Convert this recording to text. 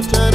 good time.